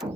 โอ้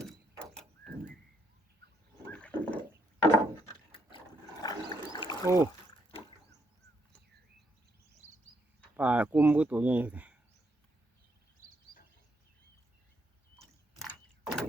ปลากุ้มก็ตัวใหญ่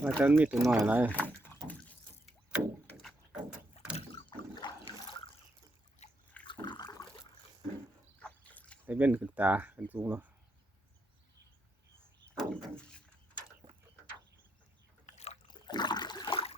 ว่าจะมีตัวหน้อยอะไรไอ้เบ้นขึ้นตาขึ้นสูงเนาะ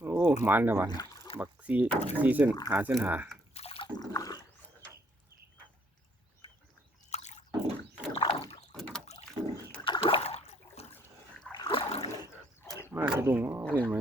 โอ้ หมานแล้วบัดนี้บักซีซีเส้นหาเส้นหามากระดุงเอาไปไหม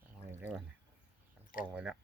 เอาไว้แล้วกันตั้งกล้องไว้แล้ว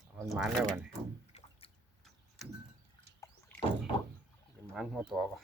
เอามันหมันแล้วกันมันหมันหัว ตัวก่อน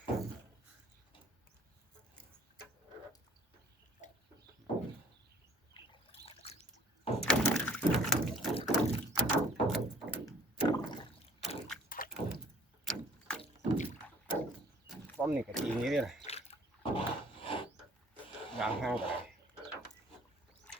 ป้อมนี่กะทีนี้เลยยางห้างไปเลย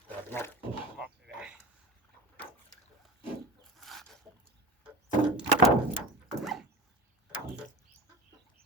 เปิดมากมากเลย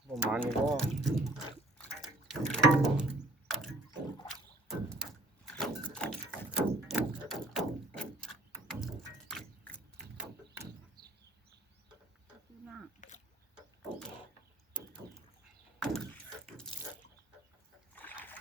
ประมาณนี้ก็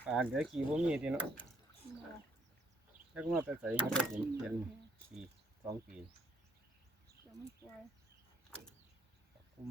หน้า ปลาเดี๋ยวขี่บ่มีทีเนาะแล้วก็มาแต่ใส่มาแต่เห็นเห็นขี่สองปีจะไม่ปล่อยคุ้ม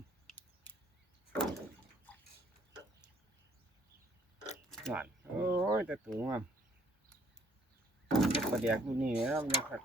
นั่นโอ้ยแต่ตัวงามเก็บปลาแดกดูนี่แล้วนะครับ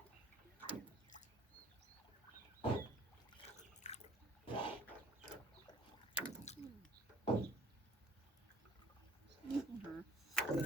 นี่คือหา โอ้ เห็น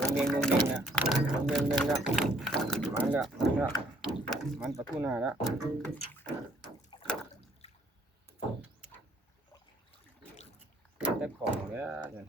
ลงเงงลงเด้งเงงเงล้วมันล้วมันล้วมันประตูหน้าล้วได้ของแล้วเนี่ย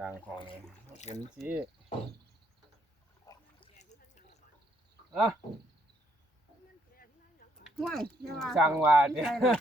ดังของนี่เป็นสิอะ ห่วยอย่าว่าสั่งว่าเด้ใช่ล่ะ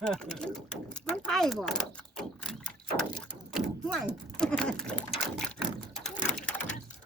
มันไผ่บ่ห่วย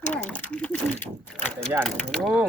ห่วยแต่ย่านลุง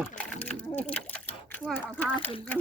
ห่วยเอาผ้าขึ้นกัน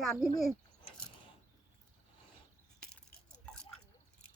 ยานที่นี่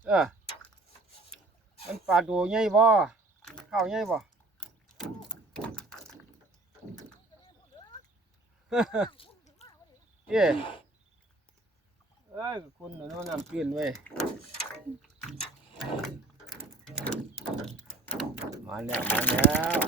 เออมันปลาดูใหญ่บ่ข้าวใหญ่บ่ เย้เอ้ยคุณน่ะเนาะน้ำตื้นเว้ยมาแล้วมาแล้ว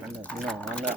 มันแล้วพี่น้องมันแล้ว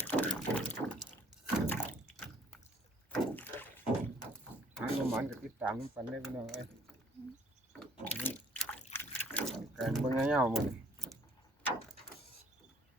มันบ่มันก็ติดตามมันปันได้พี่น้องเอ้ยการเบิ่งเงาๆหมึง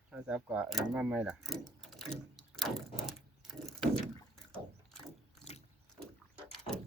ถ้าจับก็อันนั้นมาไหมล่ะ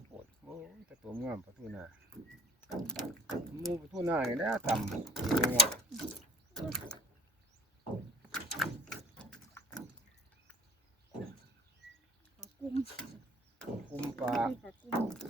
โอ้ยโอ้ยแตัวงามประตูหน้ามูประตูหน้านี่แหละต่ำยังไงกุ้มกุ้มปลา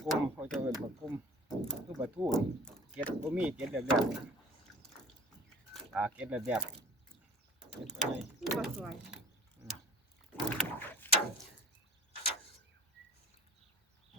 กุ้มเขาจะเอิ้นปลากุ้มคือปลาทูนเก็ดบ่มีเก็ดแบบแบบปลาเก็ดแบบแบบเก็ดไปเลยปลาสวย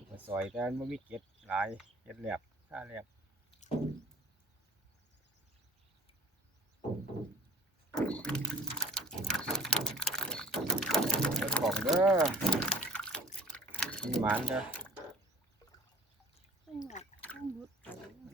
ปลาซอยแต่มันบ่มีเก็ด หลายเก็ดแหลบถ้าแหลบเจ้าของเด้อมีหมานเด้อต้องหลักต้องรุดไป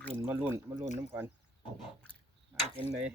รุ่นมารุ่นมารุ่นน้ำกันมาเป็นเลย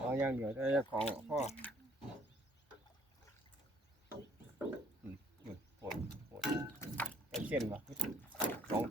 เอาอย่างเดียวแต่เจ้าของพ่อ เส้นวะสอง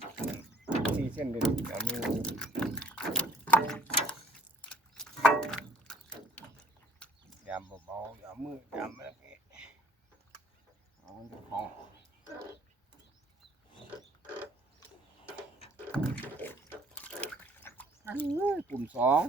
สี่เส้นเลยเอามือยาเบาๆอย่ามือยามอะไรเอาจะของอันนี้กลุ่มสอง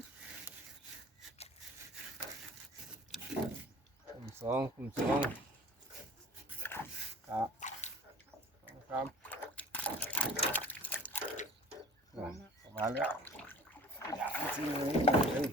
กลุ่มสองกลุ่มสองครับสองสามนั่นเข้ามา แล้วอยากจริงเลย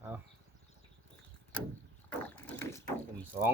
เอากลุ่มสอง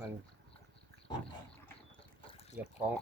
มันเหยียบของ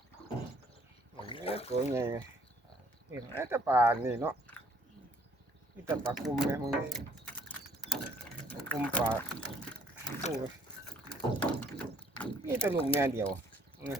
โอ้ยตัวใหญ่นี่แหละแต่ปลานี่เนาะนี่แต่ปลาคุมไงมึงคุมปลาสู้นี่แตะลุมแม่เดียวนี่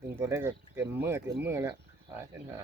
ดึงตัวได้ก็เต็มมือเต็มมือแล้วหาเส้นหา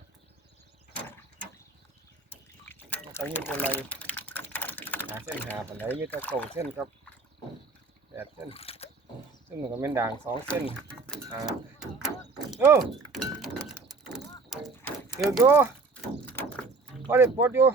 เอาไปนี่ตัวอะไรหาเส้นหาปันไหนมีตะเก่าเส้นครับแปดเส้นซึ่งมันก็เป็นด่างสองเส้นอ่าโอ้เดี๋ยวอยู่พอได้ปลดอยู่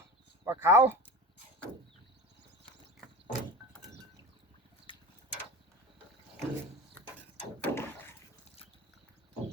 ปลาขาว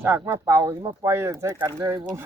จากมาเป่าสิมาปล่อยใส่กันเลยผม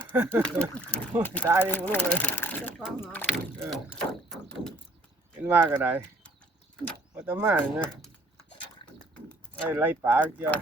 ตายผมลงเลยเจ้าของเนาะเออเป็นว่าก็ได้พอตะมาเนี่ยไอ้ไล่ป่าเกี่ยว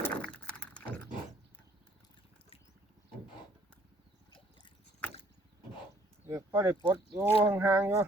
เดี๋ยวพอได้ปลดอยู่ห่างๆอยู่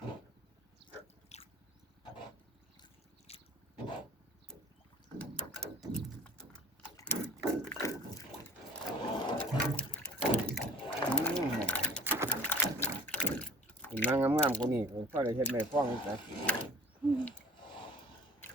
นมางามๆกูนี่ผมพอได้เฮ็ดไม่ฟ้องแต่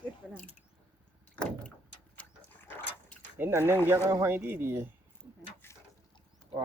คิดไปนั่นเห็นอันหนึงเดียวก็ห้อยดีดีๆก็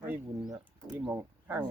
ให้บุญนะที่มองทาง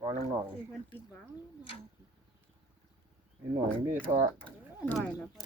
ก่อนน้องคือเพิ่นคิดว่าๆนิดหน่อยนี่ทอหน่อยแล้วพอ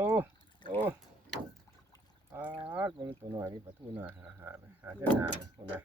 อ้โอ้อาดมันตัวหน่อยนี่ประตูหน่อยหาหาไปหาเจ้าหนาคนน่ะ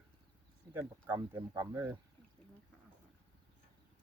นี่เต็มกำเต็มกำเลย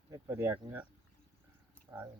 เฮ็ดประแดกเนี่ยตายเลย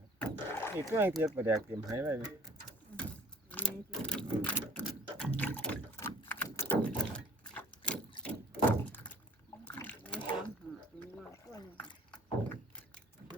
นี่ตัวเองเทียบประแดกเต็มให้ไว้ไหม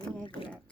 ไอ้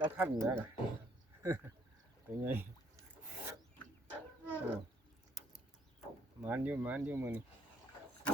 แล้วขั้นอยู่แล้วนะเป็นไงมันอยู่มันอยู่มือนี่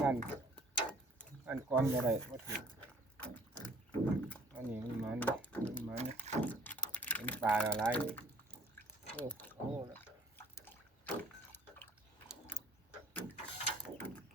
มันอันก้อนอะไรว่าถืออันนี้มันมันมันเป็นปลาอะไรโอ้โหแล้ว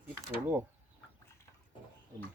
คิดตัวลูกอืม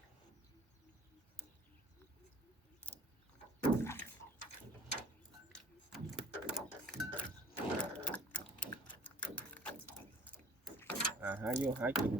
อ่าหาอยู่หากิน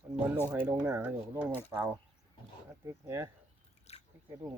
มันมันลงให้ลงหน้าเขาอยู่ลงมาเปล่าหาตึกเนี้ยตึกกระดุง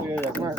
เรืออยากมาก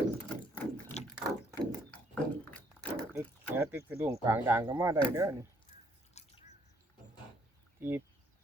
ตึกเนี้ยตึกกระดุงกลางด่างก็มาได้เด้อนี่ที่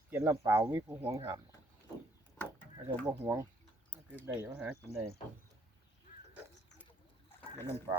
เกียนลำเปล่ามีผู้หวงหาม เขาจะบ่หวงตึกได้มาหากินได้เกียนลำเปล่า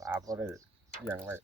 ปลาบ่ได้เลี้ยงไว้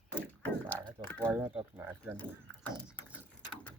ปลาเขาจะปล่อยมาตัดหนาเกียน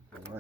เห็นไหม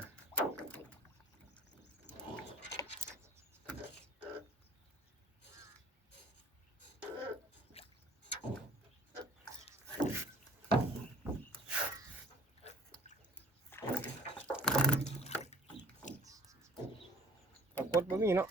ปรากฏบ่มีเนาะ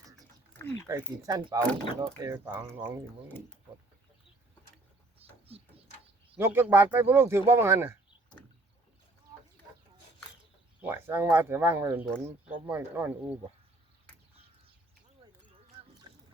ไก่ติดสั้นเป่าเนาะเอ้เป่าน้องอยู่มึงกดยกจักบาทไปบ่ลูกถือบ่บางอันน่ะห่วสร้างว่าแต่ว่างไว้โดนๆบ่มานอนอูบ่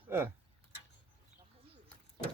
เออ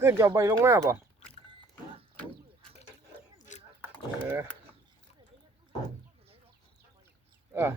ขึ้นจะเอาใบลงมาบ่เออเออ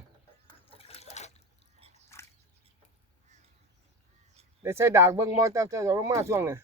ได้ใช้ดากเบิ่งมอจะจะลงมาช่วงนี้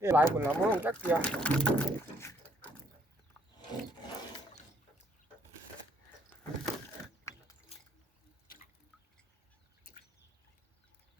นี่หลายคนละบ่ลงจักเทื่อ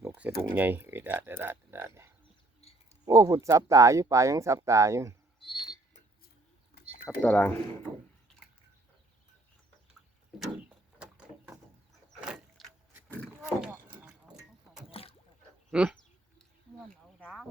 ลูกเสดุงใหญ่เอดาดเอดาดเอดาดโอ้ฝุดซับตาอยู่ป่ายังซับตาอยู่ครับตารางม่วนเอาดัง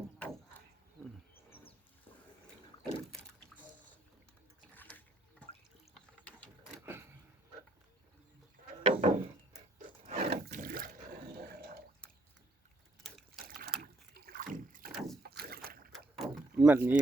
มันมี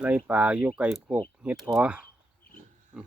ประมาณเอ้ยไล่ป่าอยู่ไก่โคกเฮ็ดพอ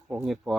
โคกเฮ็ดพอ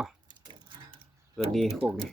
เกิดดีโคกนี่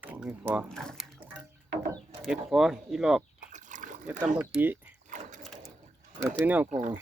โคกเฮ็ดพอเฮ็ดพออีรอบเฮ็ดตำปะปีแล้วที่แนวโคกนี่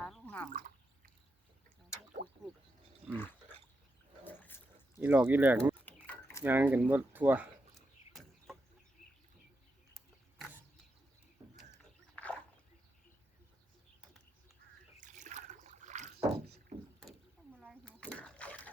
าลูกหนัง อีหลอกอีแหลกยางกันบดทั่ว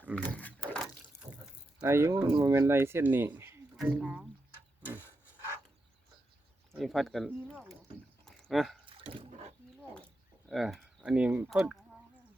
อืมไรอยู่มันเป็นไรเส้นนี้ไอ้พัดกันทีเรื่อะเอออันนี้พอ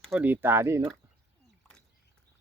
พอดีตาดีเนาะ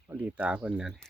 พอดีตาเพิ่นเนี่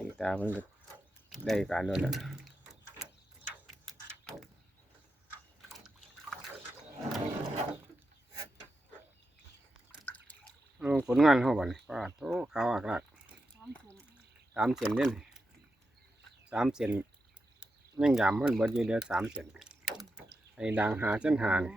ยดีตาเพิ่นก็ได้การด้วยนะเอาผลงานเขาบ่เนี่ยป้าโตขาวอักลักสามเซนสามเซนเด่นสามเซนยังยามมันเบิดอยู่เดียวสามเซนไอ้ด่างหาเส้นหานี่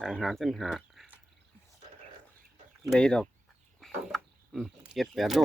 ด่างหาเส้นหาเลยดอกเจ็ดแปดโล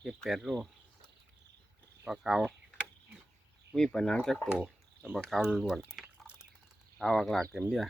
เจ็ดแปดโลปลาเขาวมีปลาหนังจักโตแต่ปลาเขาล้วนเอาอักหลากเต็มเดีย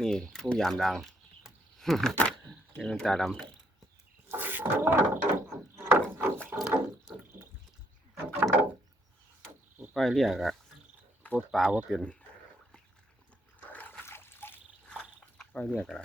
นี่ผู้ยามดังเป็นตาดำผู้ไฟเรียกอะโคตรป่าว่าเป็น ไฟเรียกอะไร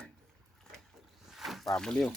ป่าบ่เลี้ยว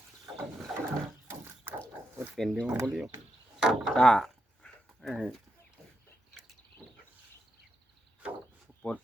โคตรเป็นเดียวบ่เลี้ยวตาเอ้ยปด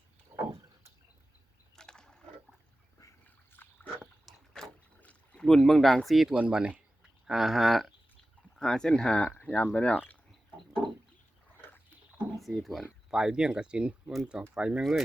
รุ่นเบางดังซี่ทวนบันนี่หาหาหาเส้นหายามไปแล้วซี่ทวนไฟเบี่ยงกับสินบนต่อไฟแม่งเลย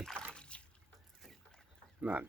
นั่น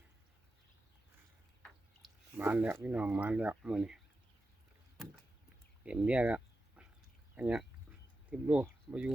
มาแล้วพี่น้องมาแล้วมือนี่เต็มเบี้ยแล้วอันเนี้ยทิบโลมาอยู่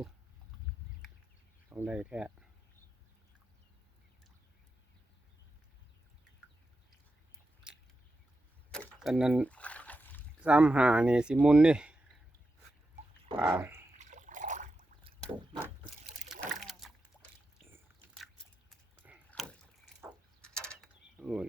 ต้องได้แท้กันนั้นสามหานี่สิมุนนี่ป่าโอ้ย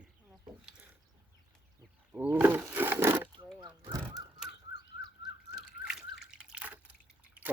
ก่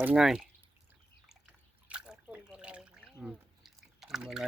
อนไงายทำอะไร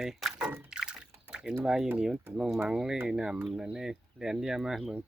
เห็นว่าอยู่นี่มันเป็นมังมังเลยน้ำนั่นเลยแดนเดียมาเมือง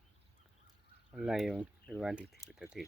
อะไรมันเป็นวันที่ถือจะถือ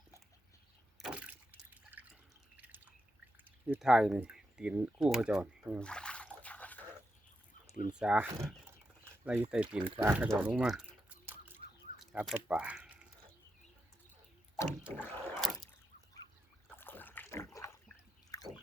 อยู่ไทยนี่ตีนคู่ขจออืมตีนสาไล่ไต่ตีนสาขจอลงมา จับปลาป่า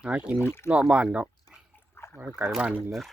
หากินนอกบ้านดอกว่าไก่บ้านเนอะ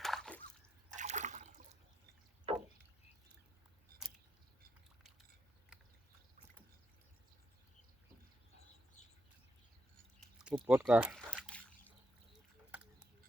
ผู้ปดก็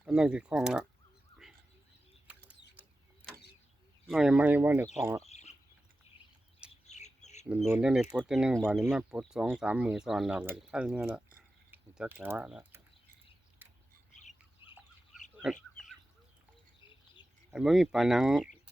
กำลังติดข้องแล้วไม่ไม่ว่าในข้องละโดนได้ในปลดได้หนึ่งบาทนี่มาปดสองสามมือซ้อนแล้วก็ใช่เนี่ยละจักแกว่าแล้วอันบ่มีปลาหนัง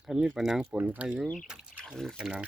ถ้ามีปลาหนังฝนใครอยู่บ่มีปลาหนัง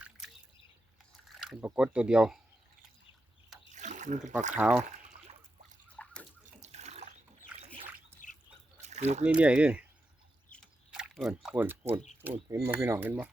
เป็นปลากดตัวเดียวนี่ปลาขาวคือเรื่อยๆเดิเอิ้นฝนฝนฝนเห็นบ่พี่น้องเห็นบ่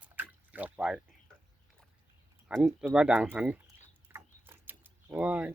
ดอกไฟ หันตัวว่าดังหันว้าย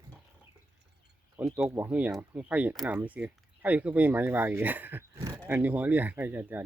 ฝนตกบ่คือหยังคือไฟน้ำไม่ซื้อไฟคือไปไหม้วายอันนี้หัวเรียนไฟจัดจัด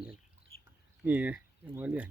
นี่นะหัวเรียน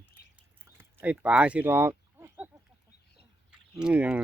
ไอ้ป่าสิรอกนี่ยัง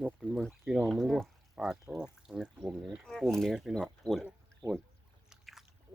ยกเป็นมือพี่น้องมึงดูปาดโถ่เนี่ยปุ่มนี้ปุ่มนี้พี่น้องปุ่นปุ่น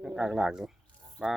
ยังกากหลากอยู่ปา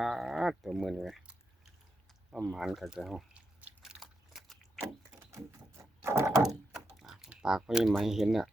ดตัวมือนี่ไงประมาณกันจะเอาปากไม่ไหมเห็นอะ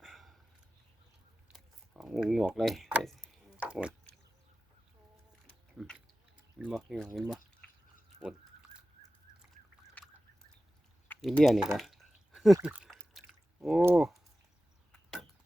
งุกหนวกเลยโอดอืมเห็นบ่เห็นบ่เห็นบ่โอดนี่เบี้ยนี่กะ โอ้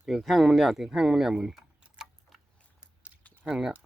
ถึงข้างมันแล้วถึงข้างมันแล้วมึงข้างแล้ว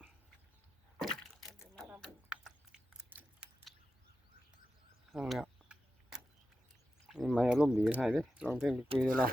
ข้างแล้วนี่ไม่อารมณ์ดีไทยด้ลองเพลงไปคุยกับเรา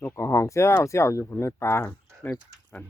นกกระห้องเซี่ยวเซี่ยวอยู่ผมในป่าในอัน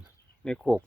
ในโขก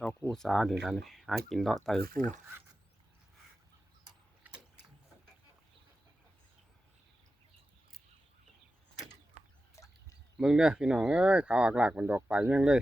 เราคู่สาดี๋ยวนี้หากินเลาะไตคู่เบิ่งเด้อพี่น้องเอ้ยขาวอักหลากมันดอกไปยังเลย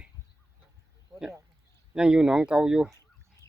ยังอยู่หนองเก่าอยู่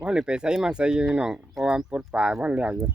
ว่าเลยไปใส่มาใส่อยู่น้องเพราะว่าปลดป่าวันแล้วอยู่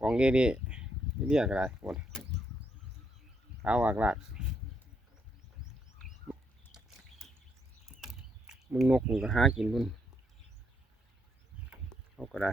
ของเงี้ยนี่เรียกอะไรหมดขาวอักหลาก มึงนกมึงก็หากินบุญเขาก็ได้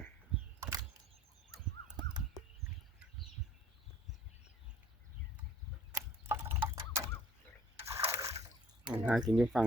มันหากินอยู่ฟัง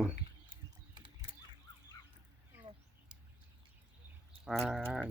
ปลา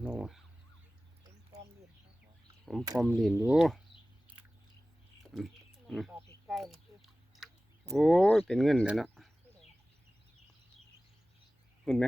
โน่ผมปอมดินดูโอ้ย เป็นเงินแล้วเนาะ เห็นไหม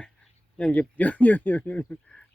ยังหยิบเยอะเยอะเยอะ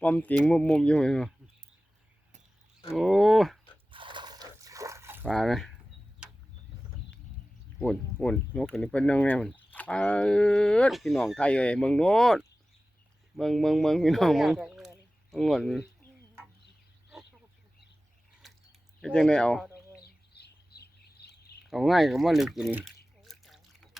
ปอมติงมุมมุมอยู่เลยโอ้ปลาไหมวุ่นวุ่นนกกันนี่เป็นนังแน่มันปลาเอิ้นพี่น้องไทยเอ้ยเมืองโน้นเมืองเมืองเมืองพี่น้องเมืองเมืองหมดมันก็จังได้เอาเอาง่ายก็มันเลยกิน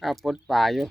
ข้าวปลดปลาอยู่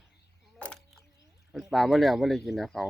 ปลดปลาบ่แล้วบ่เลยกินแล้วเขา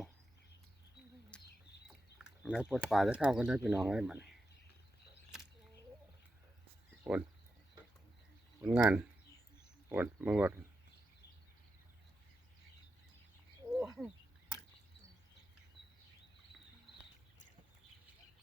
แล้วปลดปลาจะเข้ากันได้พี่น้องอะไรมันผลผลงานผลมึงหมด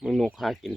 มึงนกหากิน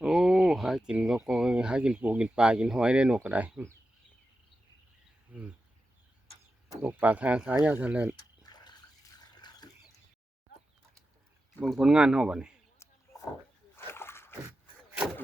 โอ้ หากินก็ก็หากินปูกินปลากินหอยได้นกก็ได้อืมอืมนกปากหางขายาวเท่านั้นเบิ่งผลงานเฮาบัดนี้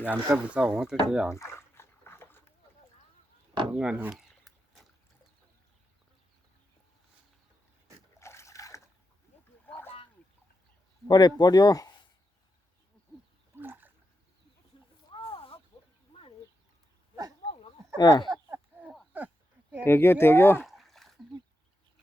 ยามแต่เช้าเฮาจะสิยาวผลงานเฮาบ่ได้ปลดอยู่ เออเถือกอยู่เถือกอยู่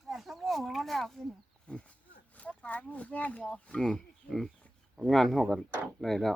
แม่ชั่วโมงแล้วมาแล้วกินก็ขายมือแม่เดียวอืมอืมผลงานเฮาก็ได้แล้ว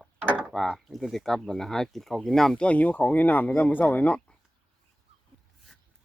ป่ามันจะสิกลับบัดนะหากินข้าวกินน้ำตัวหิวข้าวหิวน้ำแล้วก็มื้อเช้านี่เนาะ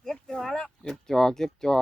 เก็บตัวแล้วเก็บจอเก็บจอ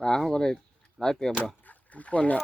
ปลาเขาก็ได้หลายเติมแล้วทุกคนแล้ว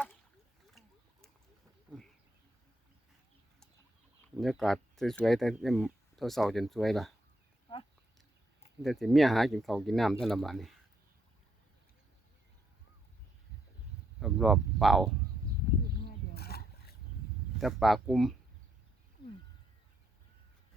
บรรยากาศสวยๆแต่ยัง เสาๆจนสวยล่ะแต่สิเมียหากินข้าวกินน้ำเท่าละบาดนี่รอบๆเปล่ากินแม่เดียวแต่ปลากุม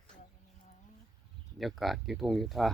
ใส่กันน้อยบรรยากาศอยู่ทุ่งอยู่ท่า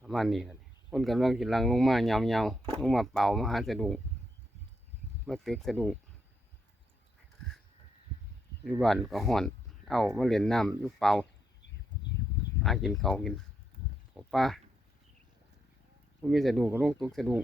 ประมาณนี้ล่ะนี่คนกำลังกินลังลงมายาวๆลงมาเป่ามาหาสะดุ้งมาตึกสะดุ้ง อยู่บ้านก็ห่อน เอามาเล่นน้ำอยู่เปล่าหากินเขากินขอป้าผู้มีสะดุ้งก็ลงตุกสะดุ้ง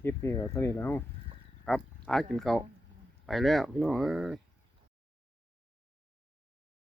คลิปนี้ก็เท่านี้แล้วครับหากินเขาไปแล้วพี่น้องเอ้ย